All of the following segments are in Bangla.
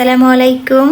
আসসালামু আলাইকুম।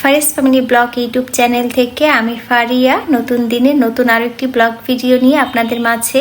Faris family blog YouTube channel থেকে আমি ফারিয়া। নতুন দিনে নতুন আরও একটি ব্লগ ভিডিও নিয়ে আপনাদের মাঝে,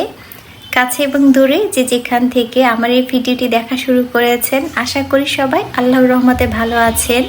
কাছে এবং দূরে যে যেখান থেকে আমার এই ভিডিওটি দেখা শুরু করেছেন, আশা করি সবাই আল্লাহর রহমতে ভালো আছেন,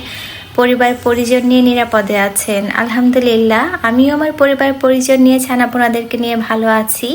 পরিবার পরিজন নিয়ে নিরাপদে আছেন। আলহামদুলিল্লাহ, আমিও আমার পরিবার পরিজন নিয়ে ছানাপোনাদেরকে নিয়ে ভালো আছি।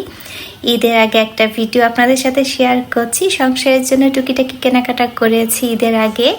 ঈদের আগে একটা ভিডিও আপনাদের সাথে শেয়ার করছি। সংসারের জন্য টুকিটাকি কেনাকাটা করেছি ঈদের আগে।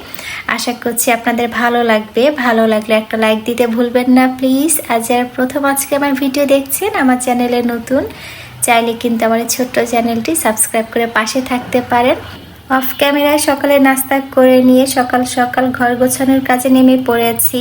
আশা করছি আপনাদের ভালো লাগবে। ভালো লাগলে একটা লাইক দিতে ভুলবেন না প্লিজ আর যারা প্রথম আজকে আমার ভিডিও দেখছেন, আমার চ্যানেলে নতুন, চাইলে কিন্তু আমার ছোট্ট চ্যানেলটি সাবস্ক্রাইব করে পাশে থাকতে পারেন। অফ ক্যামেরায় সকালে নাস্তা করে নিয়ে সকাল সকাল ঘর গোছানোর কাজে নেমে পড়েছি।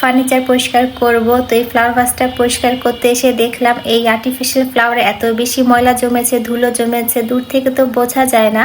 ফার্নিচার পরিষ্কার করব। তো এই ফ্লাওয়ার ভাসটা পরিষ্কার করতে এসে দেখলাম এই আর্টিফিশিয়াল ফ্লাওয়ারে এত বেশি ময়লা জমেছে, ধুলো জমেছে, দূর থেকে তো বোঝা যায় না।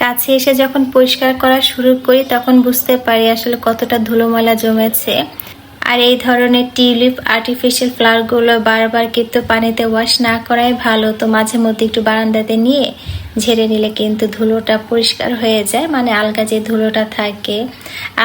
কাছে এসে যখন পরিষ্কার করা শুরু করি তখন বুঝতে পারি আসলে কতটা ধুলো ময়লা জমেছে। আর এই ধরনের টিউলিপ আর্টিফিশিয়াল ফ্লাওয়ারগুলো বারবার কিন্তু পানিতে ওয়াশ না করাই ভালো। তো মাঝে মধ্যে একটু বারান্দাতে নিয়ে ঝেড়ে নিলে কিন্তু ধুলোটা পরিষ্কার হয়ে যায় মানে আলগা যে ধুলোটা থাকে।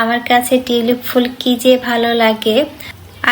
আমার কাছে টিউলিপ ফুল কি যে ভালো লাগে।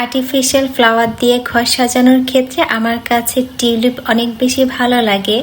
আর্টিফিশিয়াল ফ্লাওয়ার দিয়ে ঘর সাজানোর ক্ষেত্রে আমার কাছে টিউলিপ অনেক বেশি ভালো লাগে।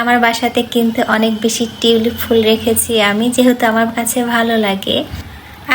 আমার বাসাতে কিন্তু অনেক বেশি টিউলিপ ফুল রেখেছি আমি, যেহেতু আমার কাছে ভালো লাগে।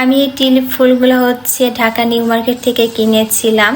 আমি এই টিউলিপ ফুলগুলো হচ্ছে ঢাকা নিউ মার্কেট থেকে কিনেছিলাম।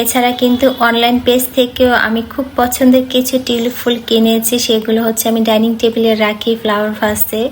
এছাড়া কিন্তু অনলাইন পেজ থেকেও আমি খুব পছন্দের কিছু টিউলিপ ফুল কিনেছি। সেগুলো হচ্ছে আমি ডাইনিং টেবিলে রাখি, ফ্লাওয়ার ভাসে।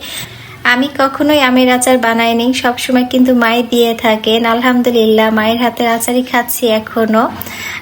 আমি কখনোই আমের আচার বানাইনি। সবসময় কিন্তু মায়ের দিয়ে থাকেন। আলহামদুলিল্লাহ, মায়ের হাতের আচারই খাচ্ছি এখনও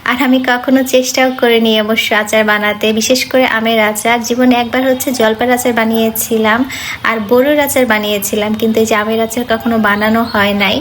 আর আমি কখনো চেষ্টাও করিনি অবশ্য আচার বানাতে। বিশেষ করে আমের আচার। জীবনে একবার হচ্ছে জলপার আচার বানিয়েছিলাম আর বড়ুর আচার বানিয়েছিলাম। কিন্তু এই যে আমের আচার কখনো বানানো হয় নাই।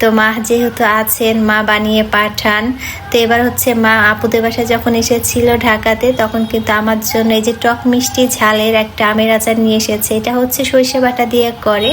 তো মা যেহেতু আছেন, মা বানিয়ে পাঠান। তো এবার হচ্ছে মা আপুদের বাসায় যখন এসেছিল ঢাকাতে, তখন কিন্তু আমার জন্য এই যে টক মিষ্টি ঝালের একটা আমের আচার নিয়ে এসেছে। এটা হচ্ছে সর্ষে বাটা দিয়ে করে।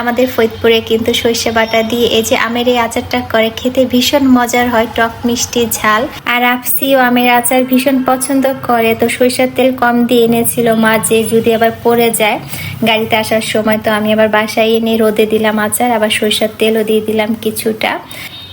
আমাদের ফৈদপুরে কিন্তু সর্ষে বাটা দিয়ে এই যে আমের এই আচারটা করে, খেতে ভীষণ মজার হয় টক মিষ্টি ঝাল। আর আপসিও আমের আচার ভীষণ পছন্দ করে। তো সরিষার তেল কম দিয়ে এনেছিল মা, যে যদি আবার পড়ে যায় গাড়িতে আসার সময়, তো আমি আবার বাসায় এনে রোদে দিলাম আচার, আবার সরিষার তেলও দিয়ে দিলাম কিছুটা।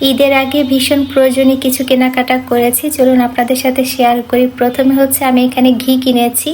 ঈদের আগে ভীষণ প্রয়োজনীয় কিছু কেনাকাটা করেছি। চলুন আপনাদের সাথে শেয়ার করি। প্রথমে হচ্ছে আমি এখানে ঘি কিনেছি।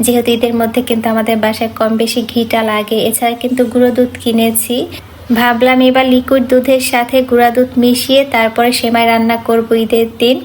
যেহেতু ঈদের মধ্যে কিন্তু আমাদের বাসায় কম বেশি ঘিটা লাগে, এছাড়া কিন্তু গুঁড়ো দুধ কিনেছি। ভাবলাম এবার লিকুইড দুধের সাথে গুঁড়া দুধ মিশিয়ে তারপরে সেমাই রান্না করব ঈদের দিন।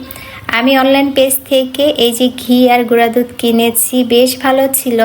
আমি অনলাইন পেজ থেকে এই যে ঘি আর গুঁড়া দুধ কিনেছি, বেশ ভালো ছিল।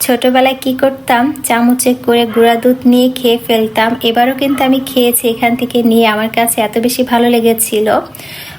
ছোটবেলায় কি করতাম? চামচে করে গুঁড়া দুধ নিয়ে খেয়ে ফেলতাম। এবারও কিন্তু আমি খেয়েছি এখান থেকে নিয়ে। আমার কাছে এত বেশি ভালো লেগেছিল।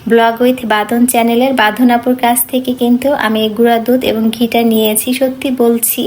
ব্লগ উইথ বাঁধন চ্যানেলের বাঁধন আপুর কাছ থেকে কিন্তু আমি গুঁড়া দুধ এবং ঘিটা নিয়েছি। সত্যি বলছি।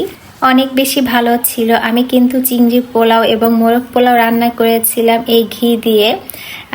অনেক বেশি ভালো ছিল। আমি কিন্তু চিংড়ি পোলাও এবং মোরগ পোলাও রান্না করেছিলাম এই ঘি দিয়ে।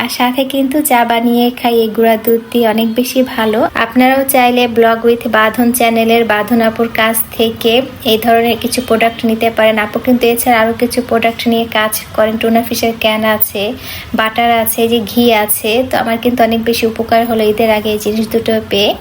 আর সাথে কিন্তু চা বানিয়ে খাই এই গুঁড়া দুধ দিয়ে অনেক বেশি ভালো। আপনারাও চাইলে ব্লগ উইথ বাঁধন চ্যানেলের বাঁধন আপুর কাছ থেকে এই ধরনের কিছু প্রোডাক্ট নিতে পারেন। আপু কিন্তু এছাড়া আরও কিছু প্রোডাক্ট নিয়ে কাজ করেন। টুনা ফিশের ক্যান আছে, বাটার আছে যে ঘি আছে। তো আমার কিন্তু অনেক বেশি উপকার হলো ঈদের আগে এই জিনিস দুটো পেয়ে।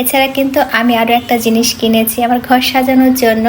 এছাড়া কিন্তু আমি আরও একটা জিনিস কিনেছি আমার ঘর সাজানোর জন্য।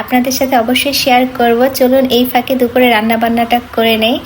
আপনাদের সাথে অবশ্যই শেয়ার করব। চলুন এই ফাঁকে দুপুরে রান্না বান্নাটা করে নেই।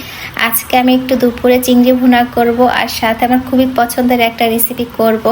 আজকে আমি একটু দুপুরে চিংড়ি ভুনা করব আর সাথে আমার খুবই পছন্দের একটা রেসিপি করব।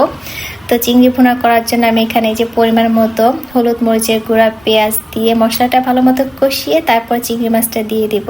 তো চিংড়ি ভুনা করার জন্য আমি এখানে যে পরিমাণ মতো হলুদ মরিচের গুঁড়া, পেঁয়াজ দিয়ে মশলাটা ভালো মতো কষিয়ে তারপর চিংড়ি মাছটা দিয়ে দিব।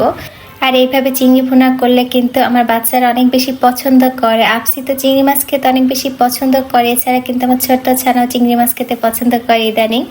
আর এইভাবে চিংড়ি ভুনা করলে কিন্তু আমার বাচ্চারা অনেক বেশি পছন্দ করে। আপসি তো চিংড়ি মাছ খেতে অনেক বেশি পছন্দ করে, এছাড়া কিন্তু আমার ছোট্ট ছানাও চিংড়ি মাছ খেতে পছন্দ করে ইদানিং।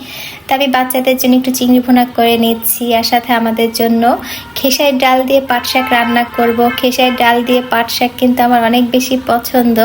তো আমি বাচ্চাদের জন্য একটু চিংড়ি ভুনা করে নিচ্ছি আর সাথে আমাদের জন্য খেসাইয়ের ডাল দিয়ে পাট শাক রান্না করব। খেসাইয়ের ডাল দিয়ে পাট শাক কিন্তু আমার অনেক বেশি পছন্দ।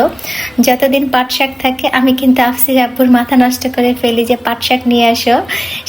যতদিন পাট শাক থাকে, আমি কিন্তু আফসি আব্বুর মাথা নষ্ট করে ফেলি যে পাট শাক নিয়ে আসো।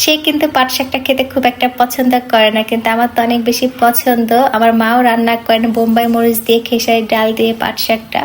সে কিন্তু পাট শাকটা খেতে খুব একটা পছন্দ করে না, কিন্তু আমার তো অনেক বেশি পছন্দ। আমার আমার মাও রান্না করেন বোম্বাই মরিচ দিয়ে খেসারি ডাল দিয়ে, পাট শাকটা।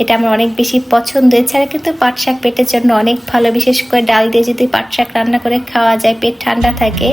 এটা আমার অনেক বেশি পছন্দ। এছাড়া কিন্তু পাট শাক পেটের জন্য অনেক ভালো। বিশেষ করে ডাল দিয়ে যদি পাট শাক রান্না করে খাওয়া যায়, পেট ঠান্ডা থাকে।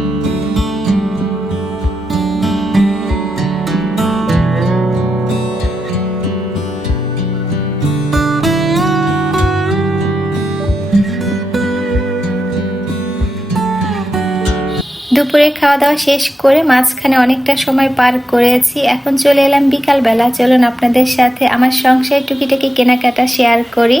দুপুরে খাওয়া দাওয়া শেষ করে মাঝখানে অনেকটা সময় পার করেছি। এখন চলে এলাম বিকালবেলা। চলুন আপনাদের সাথে আমার সংসার টুকিটাকি কেনাকাটা শেয়ার করি।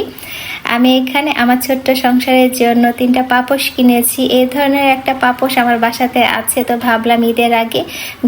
আমি এখানে আমার ছোট্ট সংসারের জন্য তিনটা পাপোশ কিনেছি। এই ধরনের একটা পাপোশ আমার বাসাতে আছে, তো ভাবলাম ঈদের আগে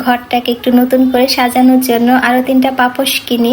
ঘরটাকে একটু নতুন করে সাজানোর জন্য আরও তিনটা পাপোশ কিনি।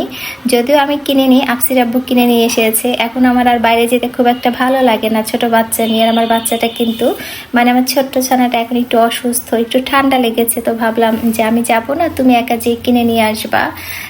যদিও আমি কিনে নিই আফসির আব্বু কিনে নিয়ে এসেছে। এখন আমার আর বাইরে যেতে খুব একটা ভালো লাগে না, ছোট বাচ্চা নিয়ে। আর আমার বাচ্চাটা কিন্তু মানে আমার ছোট্ট ছানাটা এখন একটু অসুস্থ। একটু ঠান্ডা লেগেছে, তো ভাবলাম যে আমি যাব না, তুমি একা যে কিনে নিয়ে আসবা।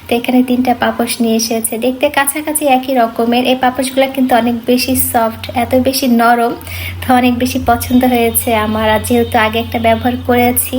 তো এখানে তিনটা পাপোশ নিয়ে এসেছে। দেখতে কাছাকাছি একই রকমের, এই পাপোশগুলো কিন্তু অনেক বেশি সফট এত বেশি নরম, তো অনেক বেশি পছন্দ হয়েছে আমার, আর যেহেতু আগে একটা ব্যবহার করেছি,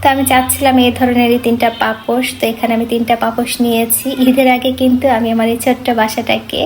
তো আমি চাচ্ছিলাম এই ধরনেরই তিনটা পাপোশ, তো এখানে আমি তিনটা পাপোশ নিয়েছি। ঈদের আগে কিন্তু আমি আমার এই ছোট্ট বাসাটাকে,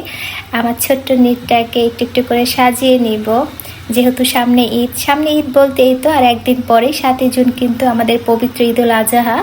আমার ছোট্ট নিটটাকে একটু একটু করে সাজিয়ে নিব। যেহেতু সামনে ঈদ সামনে ঈদ বলতে এই তো আর একদিন পরে সাতই জুন কিন্তু আমাদের পবিত্র ঈদুল আজহা।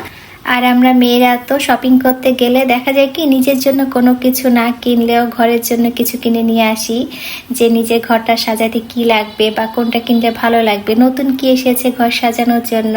আর আমরা মেয়েরা তো শপিং করতে গেলে দেখা যায় কি, নিজের জন্য কোনো কিছু না কিনলেও ঘরের জন্য কিছু কিনে নিয়ে আসি। যে নিজের ঘরটা সাজাতে কি লাগবে বা কোনটা কিনলে ভালো লাগবে। নতুন কি এসেছে ঘর সাজানোর জন্য?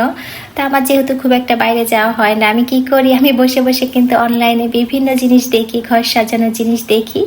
তা আমার যেহেতু খুব একটা বাইরে যাওয়া হয় না, আমি কি করি? আমি বসে বসে কিন্তু অনলাইনে বিভিন্ন জিনিস দেখি, ঘর সাজানোর জিনিস দেখি।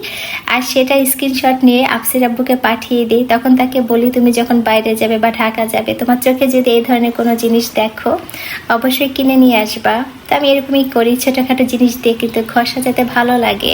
আর সেটা স্ক্রিনশট নিয়ে আফসির আব্বুকে পাঠিয়ে দিই। তখন তাকে বলি, তুমি যখন বাইরে যাবে বা ঢাকা যাবে, তোমার চোখে যদি এই ধরনের কোনো জিনিস দেখো, অবশ্যই কিনে নিয়ে আসবা। তো আমি এরকমই করি, ছোটোখাটো জিনিস দিয়ে কিন্তু ঘর সাজাতে ভালো লাগে।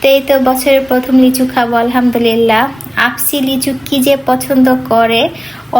তো এই তো বছরের প্রথম লিচু খাব, আলহামদুলিল্লাহ। আপসি লিচু কি যে পছন্দ করে,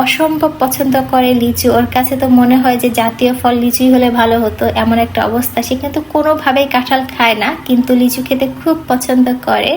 অসম্ভব পছন্দ করে লিচু। ওর কাছে তো মনে হয় যে জাতীয় ফল লিচুই হলে ভালো হতো, এমন একটা অবস্থা। সে কিন্তু কোনোভাবেই কাঁঠাল খায় না, কিন্তু লিচু খেতে খুব পছন্দ করে।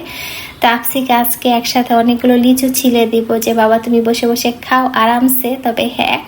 তো আপসিকে আজকে একসাথে অনেকগুলো লিচু ছিলে দিব যে, বাবা, তুমি বসে বসে খাও আরামসে। তবে হ্যাঁ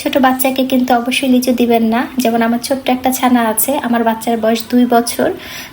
ছোট বাচ্চাকে কিন্তু অবশ্যই লিচু দিবেন না। যেমন আমার ছোট্ট একটা ছানা আছে, আমার বাচ্চার বয়স দুই বছর।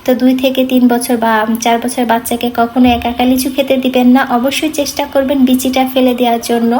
তো দুই থেকে তিন বছর বা চার বছর বাচ্চাকে কখনো একা একা লিচু খেতে দিবেন না। অবশ্যই চেষ্টা করবেন বিচিটা ফেলে দেওয়ার জন্য।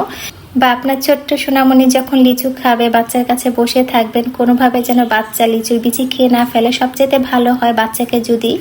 বা আপনার ছোট্ট সোনামণি যখন লিচু খাবে, বাচ্চার কাছে বসে থাকবেন, কোনোভাবে যেন বাচ্চা লিচুর বিচি খেয়ে না ফেলে। সবচেয়ে ভালো হয় বাচ্চাকে যদি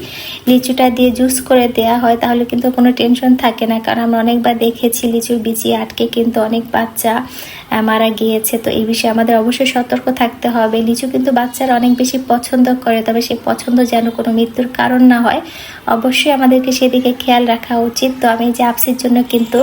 লিচুটা দিয়ে জুস করে দেয়া হয়, তাহলে কিন্তু কোনো টেনশন থাকে না। কারণ আমরা অনেকবার দেখেছি লিচুর বিচি আটকে কিন্তু অনেক বাচ্চা মারা গিয়েছে, তো এই বিষয়ে আমাদের অবশ্যই সতর্ক থাকতে হবে। লিচু কিন্তু বাচ্চারা অনেক বেশি পছন্দ করে, তবে সেই পছন্দ যেন কোনো মৃত্যুর কারণ না হয়। অবশ্যই আমাদেরকে সেদিকে খেয়াল রাখা উচিত। তো আমি যে আপসির জন্য কিন্তু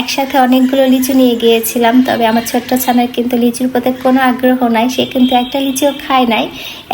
একসাথে অনেকগুলো লিচু নিয়ে গিয়েছিলাম, তবে আমার ছোট্ট ছানার কিন্তু লিচুর প্রতি কোনো আগ্রহ নাই। সে কিন্তু একটা লিচুও খায় নাই,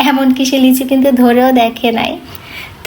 এমনকি সে লিচু কিন্তু ধরেও দেখে নাই।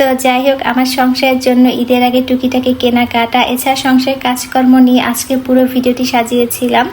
তো যাই হোক, আমার সংসারের জন্য ঈদের আগে টুকিটাকি কেনাকাটা, এছাড়া সংসারের কাজকর্ম নিয়ে আজকে পুরো ভিডিওটি সাজিয়েছিলাম।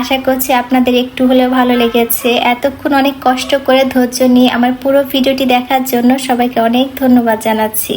আশা করছি আপনাদের একটু হলেও ভালো লেগেছে। এতক্ষণ অনেক কষ্ট করে ধৈর্য নিয়ে আমার পুরো ভিডিওটি দেখার জন্য সবাইকে অনেক ধন্যবাদ জানাচ্ছি।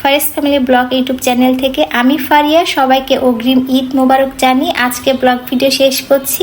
Faris family blog YouTube channel থেকে আমি ফারিয়া, সবাইকে অগ্রিম ঈদ মোবারক জানি আজকে ব্লগ ভিডিও শেষ করছি।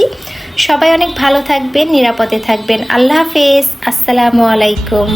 সবাই অনেক ভালো থাকবেন, নিরাপদে থাকবেন। আল্লাহ হাফেজ। আসসালামু আলাইকুম।